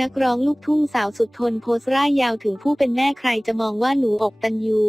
นักร้องลูกทุ่งสาวสุดทนโพสร่ายยาวถึงผู้เป็นแม่ใครจะมองว่าหนูอกตันยู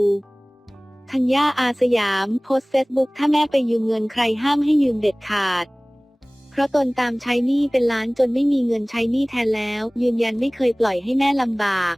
ธัญญาอาสยามโพสเฟซบุ๊กถ้าแม่ไปยืมเงินใครห้ามให้ยืมเด็ดขาด เพราะตนตามใช้หนี้เป็นล้านจนไม่มีเงินใช้หนี้แทนแล้ว ยืนยันไม่เคยปล่อยให้แม่ลำบาก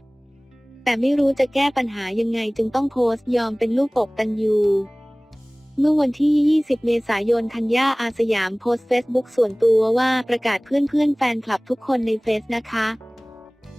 แต่ไม่รู้จะแก้ปัญหายังไงจึงต้องโพสต์ยอมเป็นลูกอกตันยู เมื่อวันที่ 20 เมษายน ธัญญาอาสยามโพสต์เฟซบุ๊กส่วนตัวว่าประกาศเพื่อนๆ แฟนคลับทุกคนในเฟซนะคะ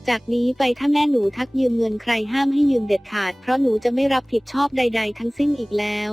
จากนี้ไปถ้าแม่หนูทักยืมเงินใครห้ามให้ยืมเด็ดขาด เพราะหนูจะไม่รับผิดชอบใด ๆ ทั้งสิ้นอีกแล้ว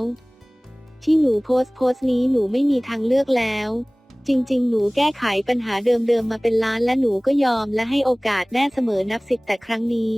ที่หนูโพสต์โพสต์นี้หนูไม่มีทางเลือกแล้ว จริง ๆ หนูแก้ไขปัญหาเดิมๆ มาเป็นล้านและหนูก็ยอมและให้โอกาสแม่เสมอนับสิบแต่ครั้งนี้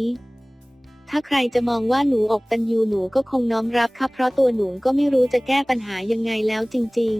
ถ้าใครจะมองว่าหนูอกตันยูหนูก็คงน้อมรับค่ะเพราะตัวหนูก็ไม่รู้จะแก้ปัญหายังไงแล้วจริง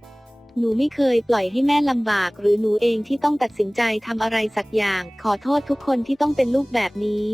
ๆ หนูไม่เคยปล่อยให้แม่ลำบาก หรือหนูเองที่ต้องตัดสินใจทำอะไรสักอย่าง ขอโทษทุกคนที่ต้องเป็นลูกแบบนี้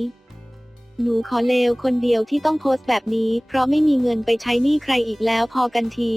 หนูขอเลวคนเดียวที่ต้องโพสต์แบบนี้ เพราะไม่มีเงินไปใช้หนี้ใครอีกแล้วพอกันที